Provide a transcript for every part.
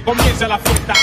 que comience la fiesta.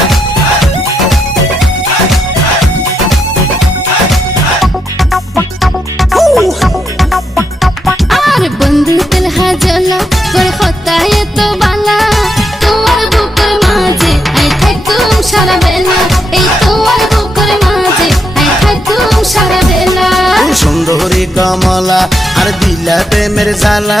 কমলা আর দিলা প্রেমের জালা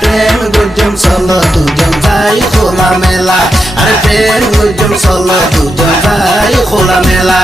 প্রেম গুজম সল দুজন যাই খোলা মেলা। আর প্রেম গুজম সল দুজন যাই খোলা মেলা।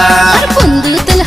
বন্ধু তেল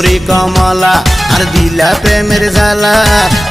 সুন্দরী কমলা, আর দিলা প্রেমের জ্বালা।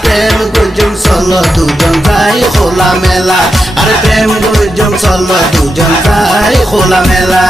প্রেম গুজম চল দুজন যাই খোলা মেলা আর প্রেম গুজম চল দুজন যাই খোলা মেলা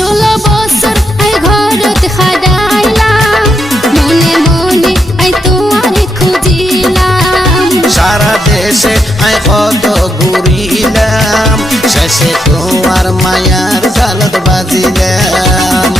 ষোলো বছর আই ঘরত খাডাইলাম মনে মনে আই তোমারে খুঁজিলাম। সারা দেশে শেষে তোমার মায়ার জালত বাজিলাম।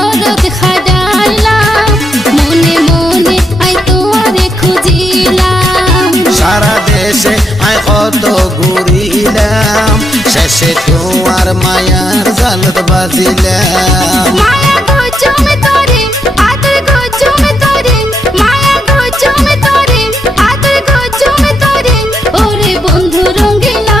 তোমার মায়ার জালত বাজিলাম মায়া গোচমে তরে আদর গোচমে তরে মায়া গোচমে তরে আদর গোচমে তরে। ওরে বন্ধু রঙ্গিলা।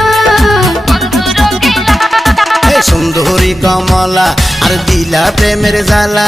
বন্ধু রঙ্গিলা এ সুন্দরী কমলা আর দিলা প্রেমের জ্বালা।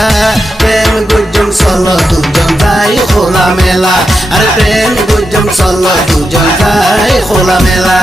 প্রেম গুজম চল দুজন যাই খোলা মেলা। আর প্রেম গুজম চল দুজন যাই খোলা মেলা।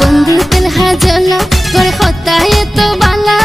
বন্ধু তেল হাজলা করে হতায় তো বালা,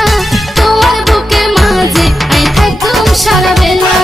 তোমার বুকের মাঝে আই থাকুম সারা বেলা।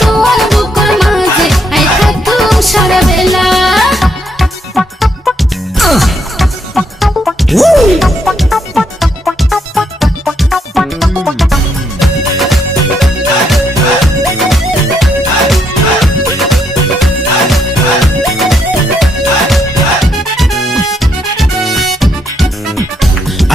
তোমার বুকের মাঝে আই থাকুম সারা বেলা।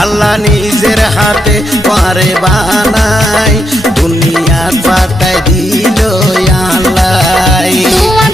আল্লাহ নিজের হাতে পারে বানাই দুনিয়া পাতায় দিল আল্লাহ। তোমার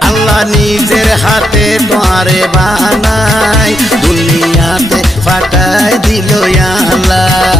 তোমার নিজের হাতে পারে বানাই দুনিয়াতে পাতায় দিল আল্লাহ।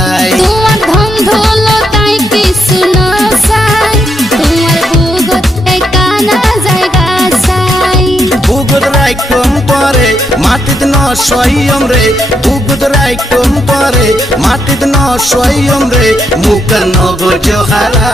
মাটিত ন সয়ম রে ভূগত রাইকম পরে? মাটিত ন সয়ম রে মুখ নগর জহারা।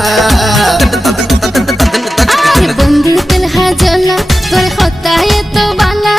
আর বন্ধু তেল হাজলা তোর হতায় তো বালা।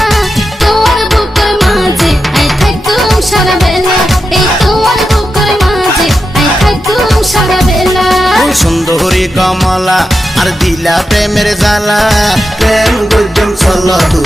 তোমার বুকের মাঝে আই থাকুম সারা বেলা এই তোমার বুকের মাঝে আই থাকুম সারা বেলা সুন্দরী কমলা আর দিলা প্রেমের জ্বালা। প্রেম গুজম চল দুজন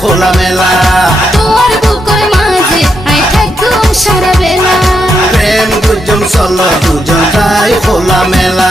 খোলা মেলা তোমার বুকের মাঝে আই থাকুম সারা বেলা প্রেম গুজম চলো দুজন তাই খোলা মেলা